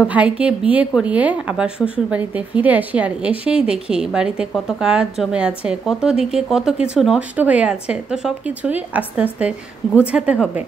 তো ভাইকে বিয়ে করিয়ে আবার শ্বশুর বাড়িতে ফিরে আসি আর এসেই দেখি বাড়িতে কত কাজ জমে আছে, কত দিকে কত কিছু নষ্ট হয়ে আছে, তো সব কিছুই আস্তে আস্তে গুছাতে হবে।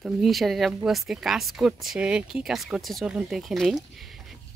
তো মিশারির আব্বু আজকে কাজ করছে, কি কাজ করছে চলুন দেখে নেই।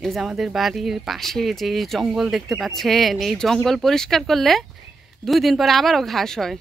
এই যে আমাদের বাড়ির পাশে যে জঙ্গল দেখতে পাচ্ছেন, এই জঙ্গল পরিষ্কার করলে দুই দিন পর আবারও ঘাস হয়।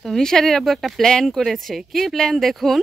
তো মিশারির আব্বু একটা প্ল্যান করেছে, কি প্ল্যান দেখুন?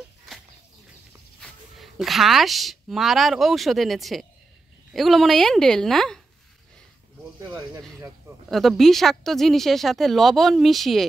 ঘাস মারার ঔষধ এনেছে। এগুলো মনে হয় এন্ডেল না? তো বিষাক্ত। জিনিসের সাথে লবণ মিশিয়ে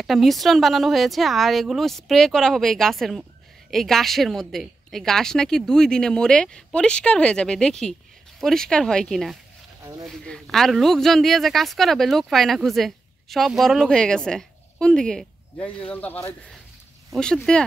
একটা মিশ্রণ বানানো হয়েছে আর এগুলো স্প্রে করা হবে এই গাছের এই গাছের মধ্যে। এই গাছ নাকি দুই দিনে মরে পরিষ্কার হয়ে যাবে দেখি পরিষ্কার হয় কিনা আর লোকজন দিয়ে যে কাজ করাবে লোক পায় না খুঁজে। সব বড় লোক হয়ে গেছে। কোন দিকে? ওষুধ দেয়া।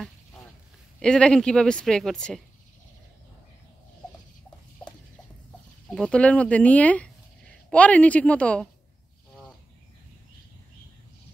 এই যে দেখেন কীভাবে স্প্রে করছে। বোতলের মধ্যে নিয়ে পরেনি ঠিক মতো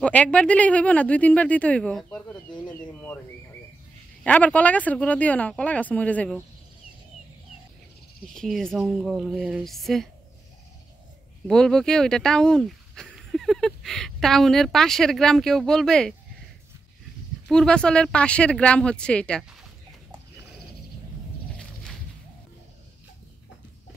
ও একবার দিলেই হইব না? দুই তিনবার দিতে হইব? আবার কলা গাছের গুঁড়ো দিও না কলা গাছ মরে যাইব। কি জঙ্গল হয়ে রয়েছে বলব কেউ এটা টাউন। টাউনের পাশের গ্রাম কেউ বলবে? পূর্বাচলের পাশের গ্রাম হচ্ছে এটা।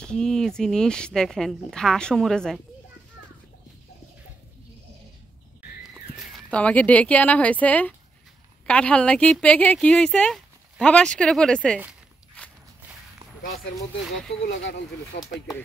কি জিনিস দেখেন ঘাসও মরে যায়। তো আমাকে ডেকে আনা হয়েছে। কাঁঠাল নাকি পেকে কি হয়েছে? ধাবাস করে পড়েছে। গাছের মধ্যে যতগুলো কাঁঠাল ছিল সব পাইকারি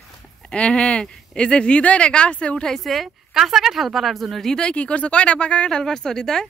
হ্যাঁ এই যে হৃদয় রে গাছে উঠাইছে কাঁচা কাঁঠাল পাড়ার জন্য। হৃদয় কি করছে? কয়টা পাকা কাঁঠাল পারছ হৃদয়?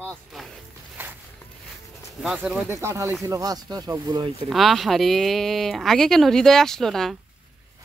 পাঁচটা। গাছের মধ্যে কাঁঠালি ছিল পাঁচটা সবগুলো হয়েছে আহারে আগে কেন হৃদয় আসলো না?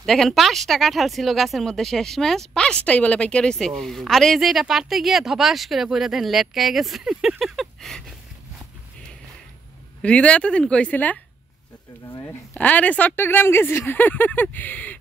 দেখেন পাঁচটা কাঁঠাল ছিল গাছের মধ্যে পাঁচটাই বলে পাইকে রয়েছে আর এই যে এটা পারতে গিয়ে ধবাস করে পড়ে দেন লেটকায় গেছে। হৃদয় এতদিন কইছিলা? আরে চট্টগ্রাম গেছিল।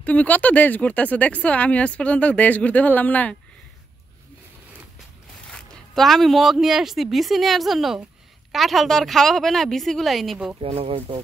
তুমি কত দেশ ঘুরতেছো দেখছ? আমি আজ পর্যন্ত দেশ ঘুরতে পারলাম না। তো আমি মগ নিয়ে আসছি বিসি নেওয়ার জন্য। কাঁঠাল তো আর খাওয়া হবে না বিসিগুলাই নিব। কেন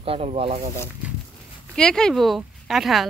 কাঁঠাল বালা কাঁঠাল। কে খাইবো? কাঁঠাল।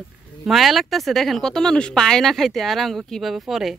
মায়া লাগতেছে দেখেন কত মানুষ পায় না খাইতে আর আঙ্গ কীভাবে পরে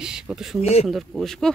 ইস কত সুন্দর সুন্দর কোষ গো।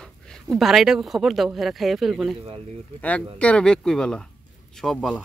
ভাড়াইটাকে খবর দাও হেরা খাইয়ে ফেলব না। একেবারে বেগ কই বালা সব বালা।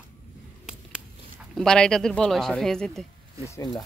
বাড়াইটাদের বলো এসে খেয়ে যেতে। বিসমিল্লাহ।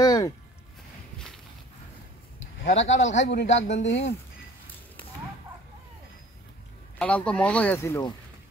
এই হেরা কাঁঠাল খাইবো নি ডাক দেন দিহি কাঁঠাল তো মজাই আছিল।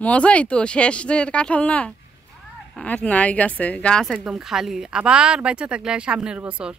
মজাই তো শেষ কাঁঠাল না। আর নাই গাছে গাছ একদম খালি। আবার বাচ্চা থাকলে সামনের বছর।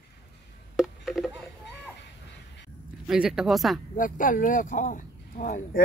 এই যে একটা ফসা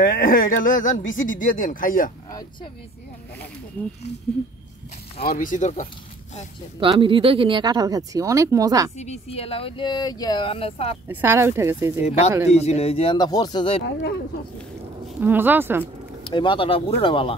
এ- এটা লয়ে যান বিসি দি দিয়ে দেন খাইয়া। আমার বিসি দরকার। তো আমি হৃদয়কে নিয়ে কাঁঠাল খাচ্ছি। অনেক মজা। সারা। উঠে গেছে এই যে কাঁঠালের মধ্যে। এই যে আন্দা ফোরছে যে মজা আছে। এই মাথাটা পুরোটা বালা।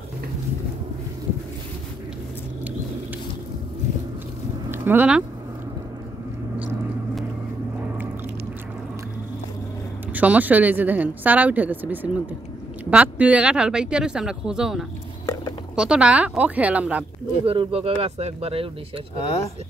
মজা না? সমস্যা হলে এই যে দেখেন সারা উঠে গেছে বিচির মধ্যে। ভাত দিয়ে কাঁঠাল পাইতে রয়েছে আমরা খোঁজাও না। কতটা ও খেয়াল আমরা। দুইবার উঠবো কা একবারে উঠি শেষ করে হ্যাঁ? দিছে।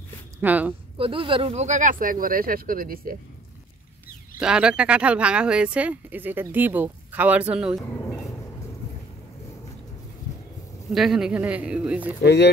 হ্যাঁ। ও দুইবার উঠবো কা একবারে শেষ করে দিছে। তো আরও একটা কাঁঠাল ভাঙা হয়েছে এই যে এটা দিব খাওয়ার জন্য। দেখেন এখানে এই যে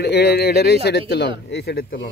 এটার সাইডের তেলাম এই সাইডের তেলাম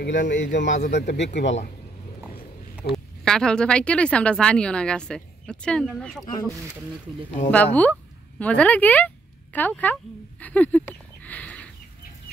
এগুলান এই যে মাঝে দায়িত্ব বিক্রি বালা। কাঁঠাল যে পাইকে রয়েছে আমরা জানিও না গাছে বুঝছেন? বাবু মজা লাগে? খাও খাও।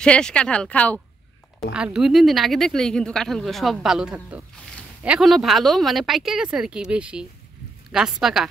শেষ কাঁঠাল খাও। আর দুই তিন দিন আগে দেখলেই কিন্তু কাঁঠালগুলো সব ভালো থাকতো। এখনও ভালো মানে পাইকে গেছে আর কি বেশি। গাছ পাকা।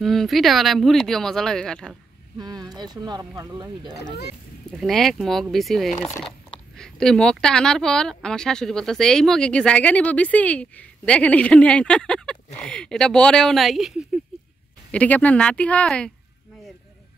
হুম পিঠা বানায় মুড়ি দিও মজা লাগে কাঁঠাল। হুম এখানে এক মগ বেশি হয়ে গেছে। তো এই মগটা আনার পর আমার শাশুড়ি বলতেছে এই মগে কি জায়গা নিব বেশি দেখেন এটা নেয় না। এটা বরেও নাই। এটা কি আপনার নাতি হয়?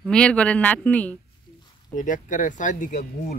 মেয়ের ঘরের নাতনি? এটা একেবারে চারদিকে গুল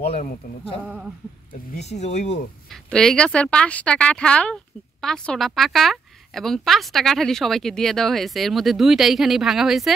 বলের মতন বুঝছ বিসি যে ওইব তো এই গাছের পাঁচটা কাঁঠাল পাঁচশোটা পাকা এবং পাঁচটা কাঁঠালই সবাইকে দিয়ে দেওয়া হয়েছে। এর মধ্যে দুইটা এইখানেই ভাঙা হয়েছে।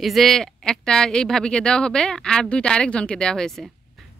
এই যে একটা এই ভাবিকে দেওয়া হবে আর দুইটা আরেকজনকে দেওয়া হয়েছে।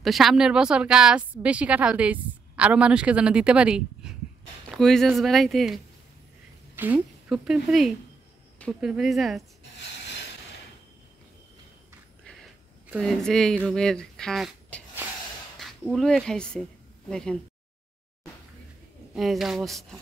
তো সামনের বছর গাছ বেশি কাঁঠাল দিস আরও মানুষকে যেন দিতে পারি। কই যাস বেড়াইতে? হুম? বাড়ি ফুপ্পির বাড়ি যাস? তো এই যে এই রুমের খাট, উলুয়ে খাইছে, দেখেন। এই যে অবস্থা।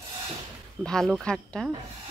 ভালো খাটটা,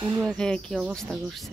উলুয়ে খেয়ে কি অবস্থা করছে।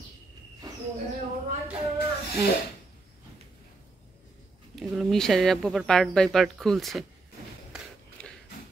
এগুলো মিশারির আব্বু পার্ট বাই পার্ট খুলছে।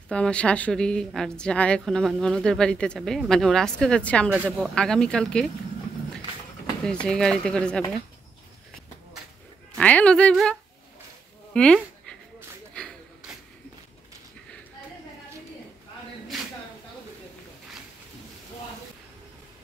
তো আমার শাশুড়ি আর যা এখন আমার ননদের বাড়িতে যাবে মানে ওরা আজকে যাচ্ছে, আমরা যাব আগামীকালকে তো এই যে গাড়িতে করে যাবে। আয়া না যাইবা হ্যাঁ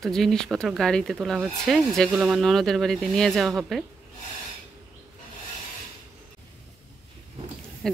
তো জিনিসপত্র গাড়িতে তোলা হচ্ছে যেগুলো আমার ননদের বাড়িতে নিয়ে যাওয়া হবে।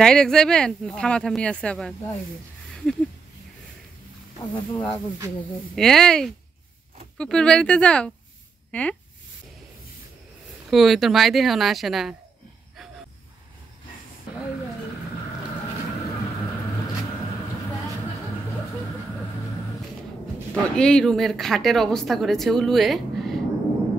ডাইরেক্ট যাবেন থামাথামি আছে আবার? এই পুকুর বাড়িতে যাও। হ্যাঁ? কই, তোর মাই দেহেও না আসে না। তো এই রুমের খাটের অবস্থা করেছে উলুয়ে।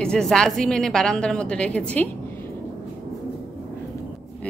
এই যে জাজি মেনে বারান্দার মধ্যে রেখেছি।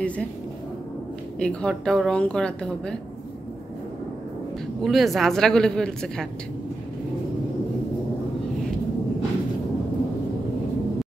এই যে, এই ঘরটাও রং করাতে হবে। উলুয়ে জাজরা গলে ফেলছে খাট।